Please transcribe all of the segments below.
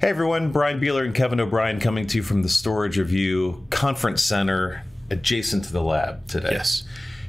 Hey everyone, Brian Beeler and Kevin O'Brien coming to you from the Storage Review Conference Center adjacent to the lab today. Yes.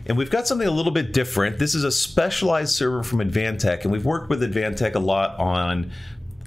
And we've got something a little bit different. This is a specialized server from Advantech, and we've worked with Advantech a lot on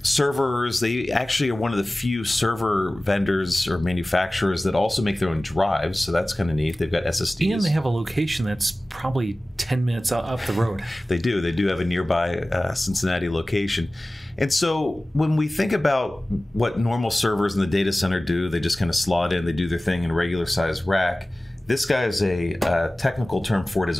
servers. They actually are one of the few server vendors or manufacturers that also make their own drives, so that's kind of neat. They've got SSDs. And they have a location that's probably 10 minutes up the road. They do. They do have a nearby uh, Cincinnati location. And so when we think about what normal servers in the data center do, they just kind of slot in, they do their thing in a regular size rack. This guy is a uh, technical term for it is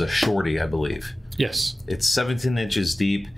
a shorty, I believe. Yes. It's 17 inches deep,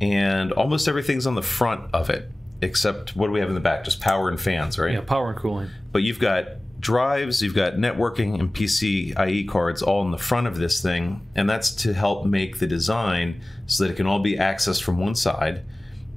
and almost everything's on the front of it, except what do we have in the back? Just power and fans, right? Yeah, power and cooling. But you've got drives, you've got networking and PCIe cards all in the front of this thing, and that's to help make the design so that it can all be accessed from one side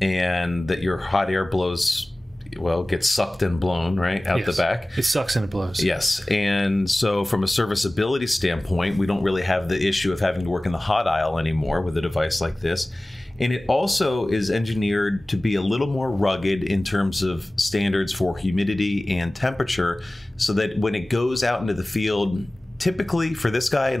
and that your hot air blows well gets sucked and blown right out Yes. the back It sucks and it blows. Yes. And so, from a serviceability standpoint, we don't really have the issue of having to work in the hot aisle anymore with a device like this. And it also is engineered to be a little more rugged in terms of standards for humidity and temperature so that when it goes out into the field, typically for this guy in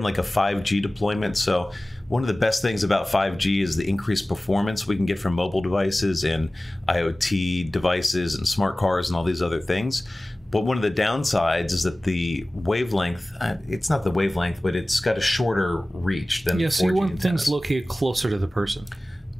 like a 5G deployment, so one of the best things about 5G is the increased performance we can get from mobile devices and IoT devices and smart cars and all these other things. But one of the downsides is that the wavelength, uh, it's not the wavelength, but it's got a shorter reach than Yeah, 4G so you want antennas. things located closer to the person.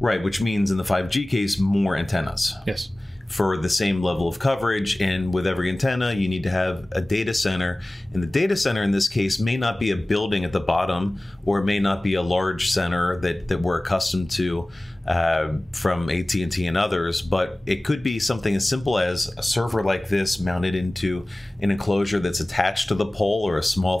Right, which means in the 5G case, more antennas Yes. For the same level of coverage. And with every antenna, you need to have a data center. And the data center in this case may not be a building at the bottom, or it may not be a large center that, that we're accustomed to uh, from AT&T and others, but it could be something as simple as a server like this mounted into an enclosure that's attached to the pole or a small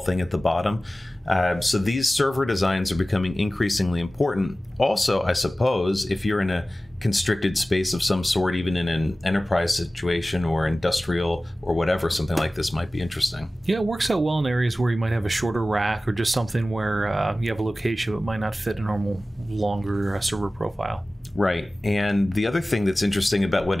thing at the bottom. Uh, so these server designs are becoming increasingly important. Also, I suppose if you're in a constricted space of some sort, even in an enterprise situation or industrial or whatever, something like this might be interesting. Yeah, it works out well in areas where you might have a shorter rack or just something where uh, you have a location that might not fit a normal longer uh, server profile. Right. And the other thing that's interesting about what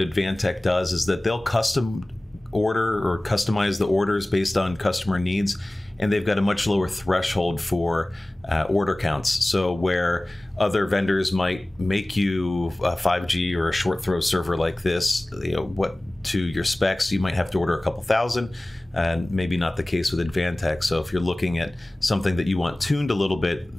Advantech does is that they'll custom order or customize the orders based on customer needs. And they've got a much lower threshold for uh, order counts. So, where other vendors might make you a 5G or a short throw server like this, you know, what to your specs, you might have to order a couple thousand, and maybe not the case with Advantech. So, if you're looking at something that you want tuned a little bit,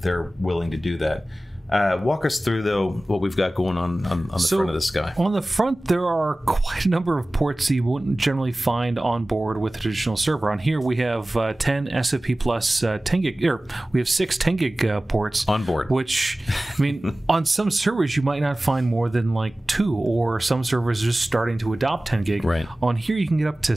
they're willing to do that. Uh, walk us through though what we've got going on on, on the front of this guy. On the front, there are quite a number of ports you wouldn't generally find on board with a traditional server. On here, we have uh, 10 SFP plus uh, 10 gig, or we have six 10 gig uh, ports On board. Which, I mean, on some servers you might not find more than like two, or some servers are just starting to adopt 10 gig. Right. On here, you can get up to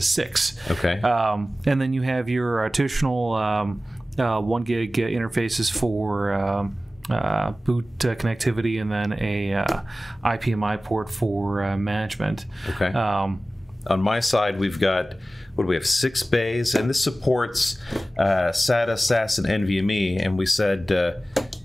six. Okay. Um, and then you have your traditional um, uh, one gig uh, interfaces for um, uh, boot uh, connectivity, and then a uh, IPMI port for uh, management. Okay. Um, on my side, we've got what do we have? Six bays, and this supports uh, SATA, SAS, and NVMe. And we said uh,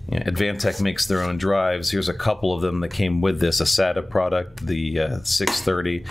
you know, Advantech makes their own drives. Here's a couple of them that came with this: a SATA product, the uh, 630,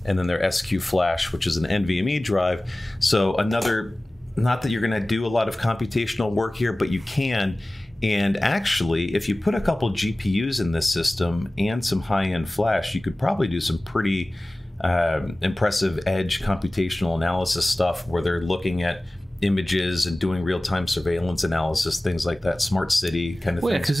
and then their SQ Flash, which is an NVMe drive. So another. Not that you're going to do a lot of computational work here, but you can. And actually, if you put a couple GPUs in this system and some high end flash, you could probably do some pretty um, impressive edge computational analysis stuff where they're looking at images and doing real time surveillance analysis, things like that, smart city kind of well, yeah, things. because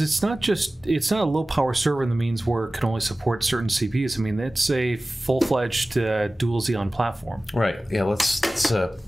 it's not just it's not a low power server in the means where it can only support certain CPUs. I mean, it's a full fledged uh, dual Xeon platform. Right. Yeah, let's, let's uh,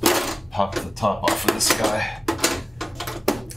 pop the top off of this guy.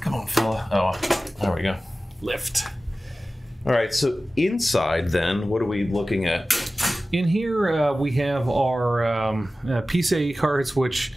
Come on, fella. Oh, there we go. Lift. All right, so inside then, what are we looking at? In here, uh, we have our um, uh, PCIe cards, which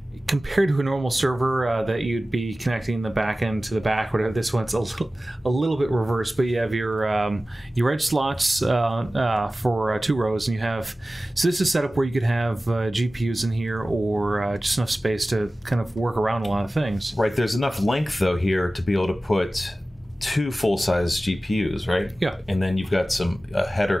compared to a normal server uh, that you'd be connecting the back end to the back, whatever, this one's a little, a little bit reversed. But you have your um, your edge slots uh, uh, for uh, two rows, and you have so this is set up where you could have uh, GPUs in here or uh, just enough space to kind of work around a lot of things. Right, there's enough length though here to be able to put two full size GPUs, right? Yeah. And then you've got some uh, header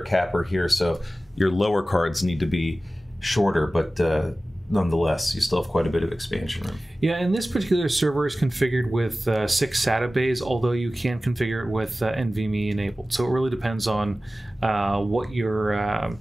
capper here, so your lower cards need to be shorter, but uh, nonetheless, you still have quite a bit of expansion room. Yeah, and this particular server is configured with uh, six SATA bays, although you can configure it with uh, NVMe enabled. So it really depends on uh, what your uh,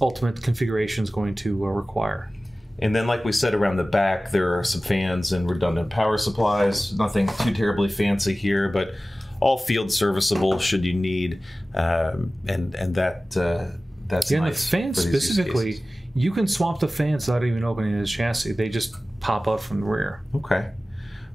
ultimate configuration is going to uh, require. And then, like we said, around the back, there are some fans and redundant power supplies. Nothing too terribly fancy here, but all field serviceable should you need. Um, and and that uh, that's Yeah, and the fans for these use specifically. You can swap the fans without even opening the chassis. They just pop up from the rear. Okay.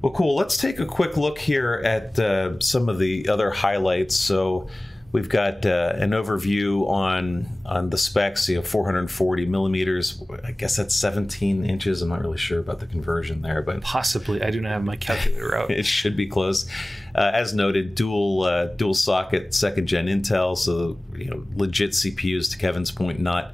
Well, cool. Let's take a quick look here at uh, some of the other highlights. So we've got uh, an overview on on the specs. You have 440 millimeters. I guess that's 17 inches. I'm not really sure about the conversion there, but Possibly, I do not have my calculator out. it should be close. Uh, as noted, dual uh, dual socket second gen Intel, so you know legit CPUs. To Kevin's point, not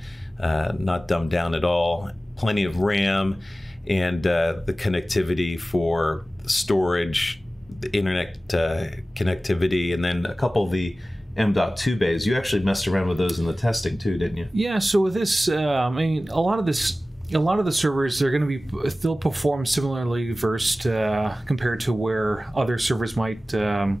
uh, not dumbed down at all. Plenty of RAM and uh, the connectivity for storage, the internet uh, connectivity, and then a couple of the M.2 bays. You actually messed around with those in the testing too, didn't you? Yeah, so with this, uh, I mean, a lot of this, a lot of the servers, they're going to be, they'll perform similarly versed uh, compared to where other servers might um,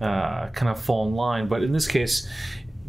uh, kind of fall in line. But in this case,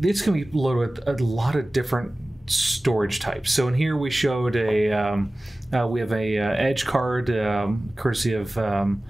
it's going to be loaded with a lot of different storage types. So in here we showed a, um, uh, we have a uh, Edge card, um, courtesy of. Um,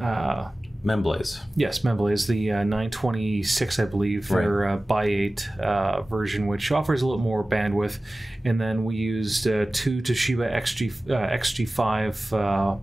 uh, Memblaze. Yes, Memblaze, the uh, 926, I believe, Right. or uh, by 8 uh, version, which offers a little more bandwidth. And then we used uh, two Toshiba XG, uh, XG5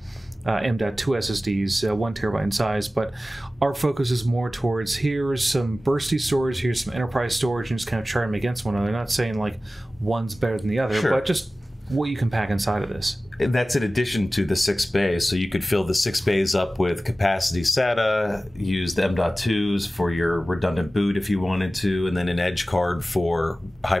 uh, uh, M.2 SSDs, uh, one terabyte in size. But our focus is more towards here's some bursty storage, here's some enterprise storage, and just kind of chart them against one another. Not saying like one's better than the other, Sure. but just what you can pack inside of this. And that's in addition to the six bays. So you could fill the six bays up with capacity SATA, use the M.2s for your redundant boot if you wanted to, and then an edge card for high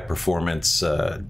performance uh,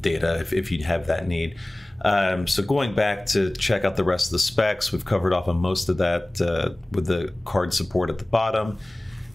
data if, if you'd have that need. Um, so going back to check out the rest of the specs, we've covered off on most of that uh, with the card support at the bottom.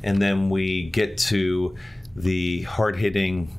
And then we get to the hard hitting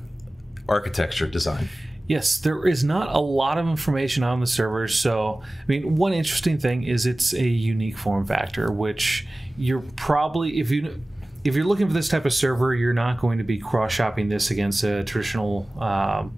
architecture design. Yes, there is not a lot of information on the server. So, I mean, one interesting thing is it's a unique form factor, which you're probably if you if you're looking for this type of server, you're not going to be cross shopping this against a traditional um,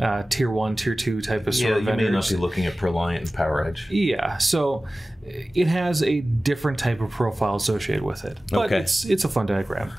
uh, tier one, tier two type of Yeah, server you may not be looking at Proliant and PowerEdge. Yeah, so it has a different type of profile associated with it, but Okay. it's it's a fun diagram.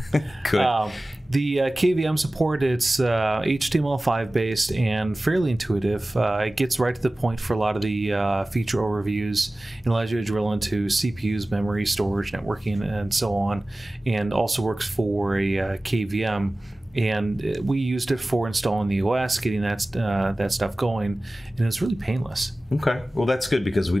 Good. Um, the uh, KVM support, it's uh, HTML5 based and fairly intuitive. Uh, it gets right to the point for a lot of the uh, feature overviews and allows you to drill into CPUs, memory, storage, networking, and so on. And also works for a uh, KVM. And uh, we used it for installing the OS, getting that uh, that stuff going, and it's really painless. Okay. Well, that's good because we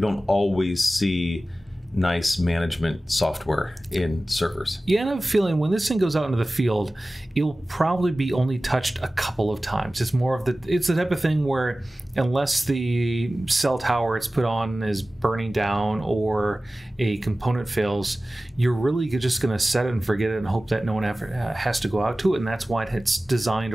don't always see nice management software in servers. Yeah, and I have a feeling when this thing goes out into the field, it'll probably be only touched a couple of times. It's more of the it's the type of thing where unless the cell tower it's put on is burning down or a component fails, you're really just going to set it and forget it and hope that no one ever uh, has to go out to it. And that's why it's designed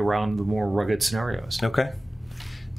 around the more rugged scenarios. Okay.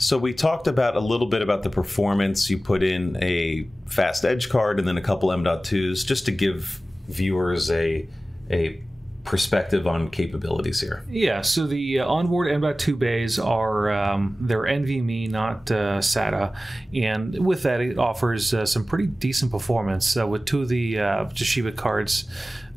So we talked about a little bit about the performance. You put in a fast edge card and then a couple M.2s just to give viewers a a perspective on capabilities here. Yeah, so the uh, onboard M.2 bays are um, they're NVMe, not uh, SATA, and with that it offers uh, some pretty decent performance. Uh, with two of the uh, Toshiba cards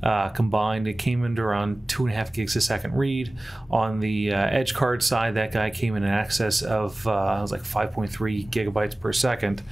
uh, combined, it came into around two and a half gigs a second read. On the Edge card side, that guy came in in excess of uh, it was like 5.3 gigabytes per second.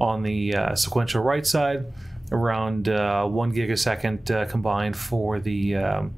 On the sequential write side around uh, one gig a second uh, combined for the um,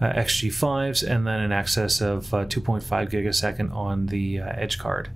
uh, XG5s, and then in excess of uh, 2.5 gig a second on the uh, Edge card.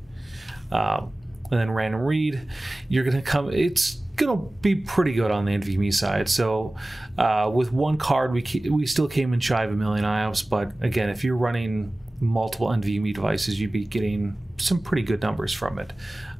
Um, and then random read, you're gonna come. It's gonna be pretty good on the NVMe side. So uh, with one card, we we still came in shy of a million IOPS, but again, if you're running multiple NVMe devices, you'd be getting some pretty good numbers from it.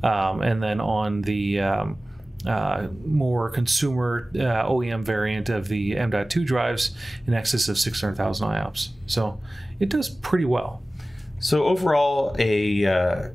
Um, and then on the um, uh, more consumer uh, OEM variant of the M.2 drives in excess of 600,000 IOPS. So it does pretty well. So overall, a uh,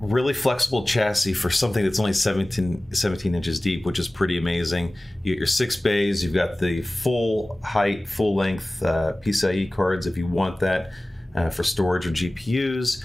really flexible chassis for something that's only 17, 17 inches deep, which is pretty amazing. You get your six bays, you've got the full height, full length uh, PCIe cards if you want that uh, for storage or GPUs.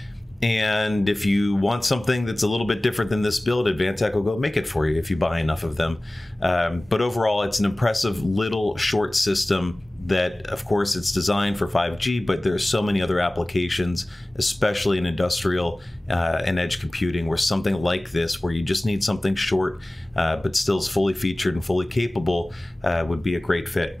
And if you want something that's a little bit different than this build, Advantech will go make it for you if you buy enough of them. Um, but overall, it's an impressive little short system that, of course, it's designed for 5G, but there are so many other applications, especially in industrial uh, and edge computing, where something like this, where you just need something short uh, but still is fully featured and fully capable, uh, would be a great fit.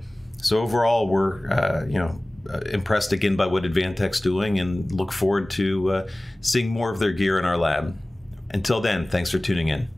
So overall, we're uh, you know impressed again by what Advantech's doing and look forward to uh, seeing more of their gear in our lab. Until then, thanks for tuning in.